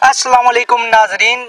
वालेकुम नाजरीन।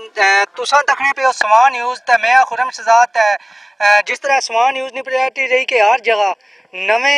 तुसा तकने पे समान न्यूज़ तो मैं खुरम शहजाद है जिस तरह समान न्यूज़ नहीं प्रयारिटी रही कि हर जगह नवे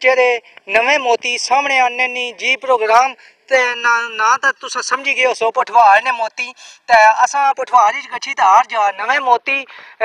चेहरे नवे मोती सामने आने नी, जी प्रोग्राम ते ना ना ते तुस समझी गए सो पठवार ने मोती। ते असां पठवार च गच्छी ते हर जगह नਵੇਂ मोती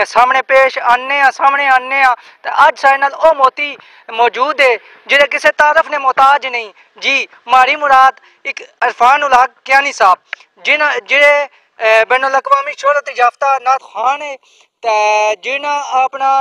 सामने पेश आने सामने आने ते अज साढ़े नाल ओह मोती मौजूद है जेह्ड़े किसे तारफ ने मोहताज नहीं जी, मारी मुराद एक अरफान उल हक क्यानी साहब, जिन्ह, जेह्ड़े बैन अवी शोहरत याफ्ता नात खान है ते जिन्हें अपना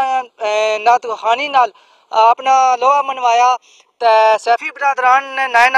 नात खानी नाल अपना लोहा मनवाया, ते सैफी बरादरान ने नाए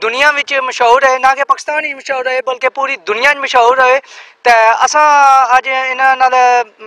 दुनिया विच मशहूर है, ना कि पाकिस्तान ही मशहूर है, बल्कि पूरी दुनिया मशहूर है। ते असां अज इन्हां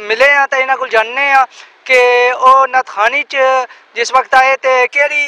मिले हैं ते इन्हां कोल जानने कि ओह् नथखानी च जिस वक्त आए तो केड़ी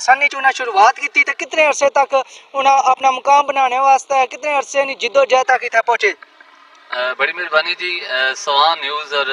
सनी च उन्हें शुरुआत की तो कितने अरसे तक उन्हें अपना मुकाम बनाने वास्ते, कितने अरसे नी जिद्दोजहद तक इतना पहुँचे? बड़ी मेहरबानी जी। सवान न्यूज़ और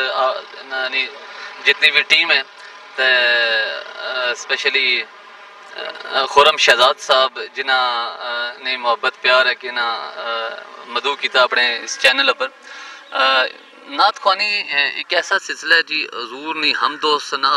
जितनी भी टीम है स्पेशली खुरम शहजाद साहब, जिन्हें ने मोहब्बत प्यार है कि ना मधु किया अपने इस चैनल पर नात खानी एक ऐसा सिलसिला है जी, हजूर ने हम दो सना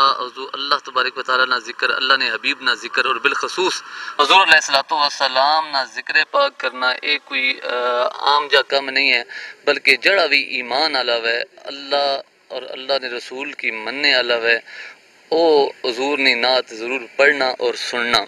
अल्लाह तबारक वाली ना ज़िक्र, अल्लाह ने हबीब ना ज़िक्र, और बिलखसूस हजूर सलाम ना ज़िक्र पाक करना एक कोई आम जा कम नहीं है, बल्कि जड़ा भी ईमान अलाव है, अल्लाह और अल्लाह ने रसूल की मनने अलाव है ओ हजूर ने नात ज़रूर पढ़ना और सुनना।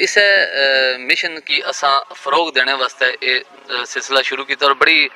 इस मिशन की असा फ़रोग देने वास्ते सिलसिला शुरू किया और बड़ी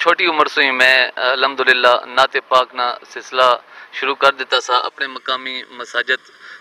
छोटी उम्र से ही मैं अलहमदुल्ला नाते पाक ना सिलसिला शुरू कर दिता सा। अपने मकामी मसाजद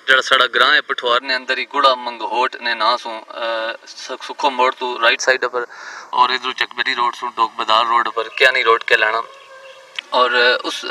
जड़ा साड़ा ग्रां है, पठवार ने अंदर ही गुड़ा मंगहोट ने ना सू सुखो मोड़ तू राइट साइड पर और इधर चकबेरी रोड सू डोक बदार रोड पर क्यानी रोड के लाना और उस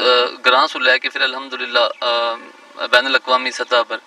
ग्रां सु लैके फिर अलहमदुल्ला बैन अवी सतह पर।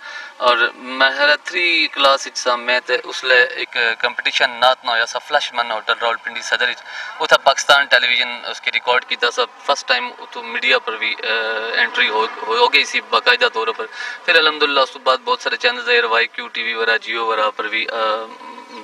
और मैं थ्री क्लास मैं तो उसले एक कंपटीशन नात ना होया फ्लश मन होटल, रावलपिंडी सदर उतना पाकिस्तान टेलीविज़न उसकी रिकॉर्ड किया सा। फ़र्स्ट टाइम तो मीडिया पर भी एंट्री हो हो गई सी बाकायदा तौर पर फिर अलहमदुल्ला उस बाद बहुत सारे चैनल है वाई क्यू टी वी वरा जियो वरा पर भी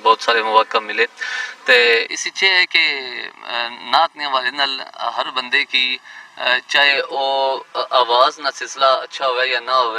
बहुत सारे मौका मिले। तो इस है कि नात ने वाले नल हर बंदे की चाहे वो आवाज़ ना सिलसिला अच्छा हो या ना हो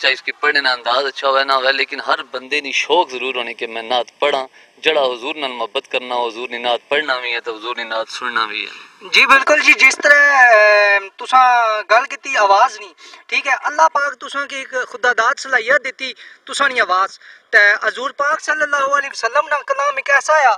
चाहे इसकी पढ़ने का अंदाज अच्छा हो ना हो लेकिन हर बंदे की शौक ज़रूर होने कि मैं नात पढ़ा। जड़ा हजूर नाल मोहब्बत करना, हजूर ने नात पढ़ना भी है तो हजूर ने नात सुनना भी है जी, बिल्कुल जी, जिस तरह तुसा गल की आवाज़ नहीं ठीक है अल्लाह पाक तुसा की एक खुदादात सलाहियत दी तुसा नी आवाज़। ते हजूर पाक सल्लल्लाहु अलैहि वसल्लम ना कलाम एक ऐसा आ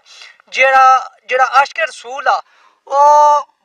जेड़ा जेड़ा आशिक रसूल आ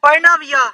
पढ़ना भी आ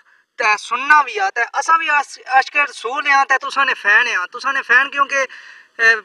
ते सुनना भी आ ते असा भी आशिक रसूल आ ते तुसा ने फ़ैन आ तुसा ने फ़ैन क्योंकि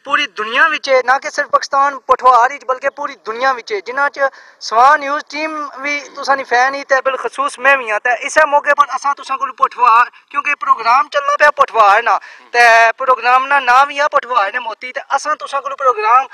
पूरी दुनिया विच ना कि सिर्फ़ पाकिस्तान पठवार बल्कि पूरी दुनिया विच जिन्हां च सवान न्यूज़ टीम भी तुसा नी फ़ैन ही बिलखसूस मैं भी हाँ। ते इस मौके पर असा तुसा कोल पठवार क्योंकि प्रोग्राम चलना पे पठवार ना ते प्रोग्राम ना नाम ही है पठवार ने मोती। ते असा तुसा कोल प्रोग्राम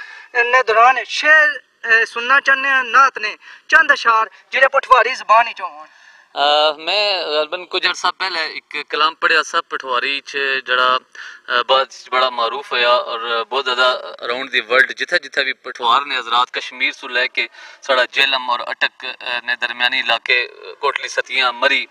ने दौरान शेर सुनना चाहने नात ने चंद अशार, जेह्ड़े पठवारी जबान होन। मैं गलबन कुछ अर्सा पहले एक कलाम पढ़िया सा, पठवारी च जड़ा बाद बड़ा मारूफ होया और बहुत ज़्यादा अराउंड दी वर्ल्ड जिथे जिथे भी पठवार ने हजरात कश्मीर से लैके साड़ा जेलम और अटक ने दरमियानी इलाके कोटली सतियाँ मरी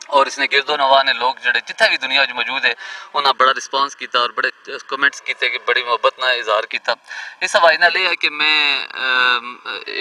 और इसने गिरदो नवा ने लोग जड़े जिथे भी दुनिया मौजूद है, उन्हें बड़ा रिस्पॉन्स किया और बड़े कमेंट्स किए कि बड़ी मुहब्बत ना इजहार किया इस हवाले नाल है कि मैं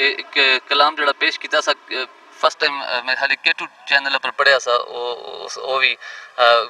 एक कलाम जड़ा पेश किया फ़र्स्ट टाइम मैं खाली के टू चैनल पर पढ़िया सा वो भी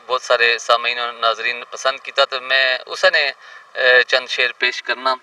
बहुत सारे सामीन और नाजरीन पसंद किया तो मैं उसने चंद शेर पेश करना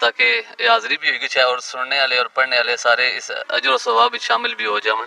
ताकि हाजरी भी होगी चाहे और सुनने वाले और पढ़ने वाले सारे इस अजर स्वभाव शामिल भी हो जाए।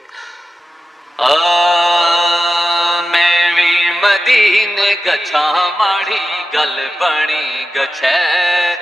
मैं भी मदीने गछा माड़ी गल बनी गछै।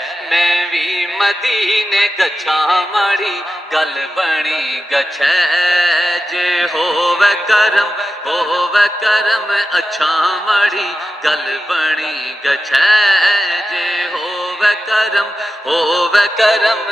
मदीने माड़ी गल बनी गछै जे होवे करम होवे करम माड़ी गल बनी गछै जे होवे करम होवे करम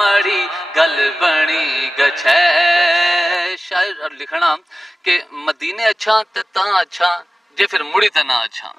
माड़ी गल बनी गछै शायर, लिखना कि मदीने अच्छा ता अच्छा। जे फिर मुड़ी ते ना अच्छा।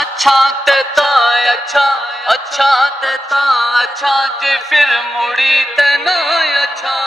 अच्छा ते ता अच्छा अच्छा ते ता अच्छा जे फिर मुड़ी ते ना अच्छा।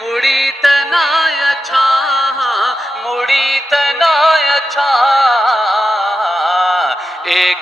मुड़ी तना अच्छा मुड़ी तना अच्छा।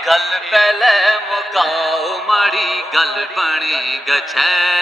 गल पहले मुकाओ, माड़ी गल बनी गछै।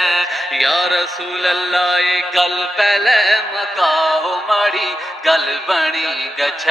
या रसूल अल्लाह ए गल पहले मुकाओ, माड़ी गल बनी गछ।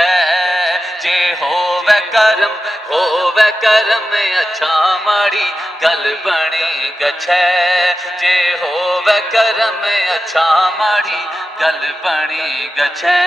जे हो वे करम हो वे करम अच्छा माड़ी गल बनी गछै। जे हो वे करम अच्छा माड़ी गल बनी गछै।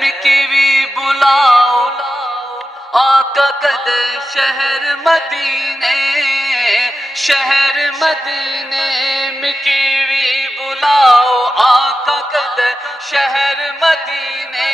मिकी भी बुलाओ आका कद शहर मदीने शहर मदीने मिकी भी बुलाओ आका कद शहर मदीने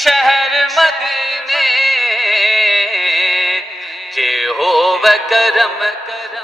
शहर मदीने, जे हो व करम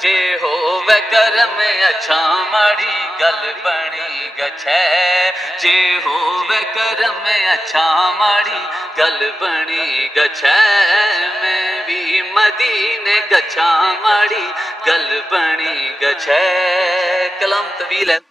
जे हो व करम अच्छा माड़ी गल बनी गछे। जे हो व करम अच्छा माड़ी गल बनी गछे। मैं भी मदीने गछा माड़ी गल बनी गछे। कलम तवील है।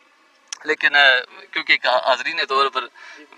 लेकिन क्योंकि एक हाजरीन तौर पर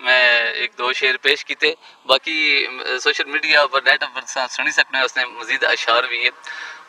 मैं एक दो शेर पेश किए बाकी सोशल मीडिया पर नेट पर सुनी सकते हैं, उसने मजीद अशार भी है।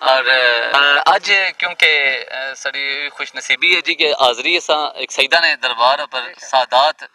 और अज क्योंकि साड़ी खुश नसीबी है जी कि हाजरी असा एक सईदा ने दरबार पर सादात।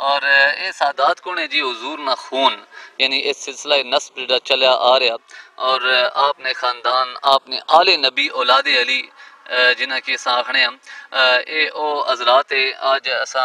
और ये सादात कौन है जी? हजूर ना खून। यानी इस सिलसिला नस्ब जो चलिया आ रहा। और आपने ख़ानदान, आपने आले नबी औलाद अली जिन्हें कि अस आखने ये हजरात अज असा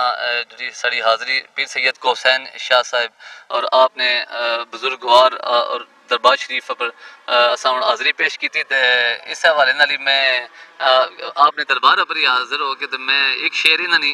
जी साड़ी हाज़री पीर सैयद कोसैन शाह साहब और आपने बुजुर्गवार और दरबार शरीफ पर असा हूँ हाज़री पेश की इस हवाले नाल मैं आपने दरबार पर ही हाजिर हो के तो मैं एक शेर इन्होंने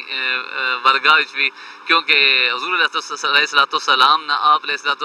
वर्गा भी क्योंकि हजूर सलाम ना आप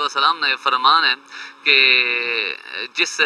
सलाम ना फरमान है कि जिस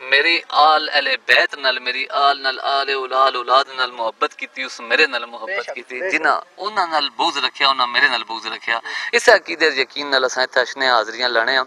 मेरी आल अले बैत नल मेरी आल नल आले उलाल उलाद नल मोहब्बत की उस मेरे नल मोहब्बत की जिन्हें उन्होंने नल बोझ रखा उन्हें मेरे नल बोझ रखा इस अकीदे यकीन नल असा इतने अशने हाजरियाँ लाने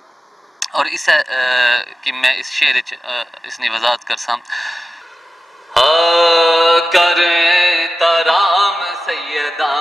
और इस कि मैं इस शेर इसकी वजाहत कर सा करे तराम सैयदा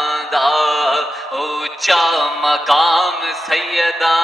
ऊँचा मकाम सैयदा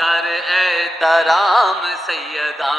कर ए तराम सैयदा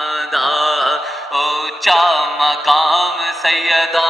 ऊँचा मकाम सैयदा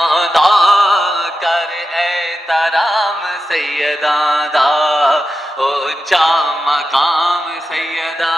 कर ए तराम सैयदा ऊँचा मकाम सैयदा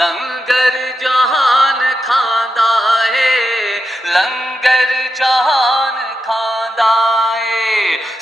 लंगर जहान खांदा है, लंगर जहान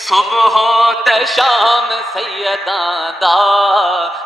सुबह ते शाम सैयदा दा,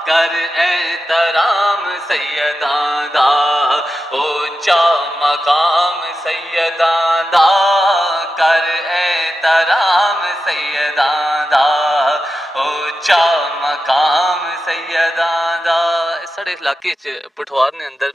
कर एतराम सैयदा दा ऊँचा मकाम सैयदा दा, कर एतराम सैयदा दा ऊँचा मकाम सैयदा दा। साढ़े इलाके च, पठवार ने अंदर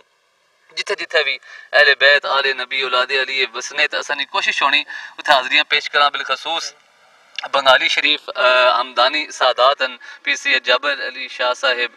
जिथे जिथे भी अहले बैत, आले नबी, औलादे, अली बसने तो असानी कोशिश होनी, उत्थे हाजरियाँ पेश करा, बिलखसूस बंगाली शरीफ आमदानी सादातन, पी सी जाबर अली शाह साहिब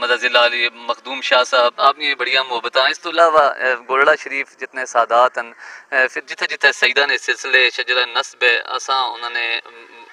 मदजिला अली मखदूम शाह साहब आप ये बढ़िया मोहब्बत इस तो अलावा गोलड़ा शरीफ जितने सादातन फिर जिथे जिथे सईदा ने सिलसिले, शजरा नस्ब असा उन्होंने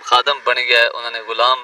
खादम बन गया है, उन्होंने गुलाम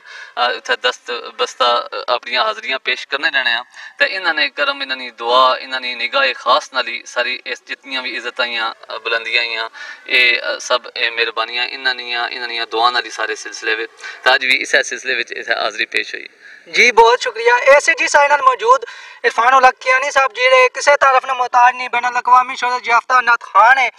इतना दस्त, बस्ता अपन हाजरियाँ पेश करने रहने तो इन्होंने करम इन्होंने दुआ इन्होंने निगाह खास नाली सारी इस जितनी भी इज़्ज़त आइया, बुलंदियाँ आइया ये सब मेहरबानियाँ इन्होंने इन्होंने दुआ नाली सारे सिलसिले में तो अज भी इस सिलसिले में इतना हाजरी पेश हुई। जी, बहुत शुक्रिया। ऐसे जी साइन मौजूद, इरफान उलग कियानी साहब जेड़े किसी तरफ़ ने मोहताज नहीं बैन अवी शोहरत याफ्ता नाथ खान है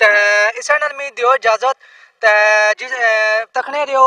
तो इस में दियो इजाज़त। ते जिस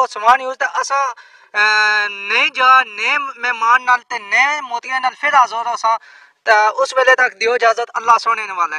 समान यूज़ ते असा नई जा, नए मेहमान नाल नए मोतियाँ फिर हाजिर हो ते उस वेले तक दियो इजाज़त। अल्लाह सोने वाला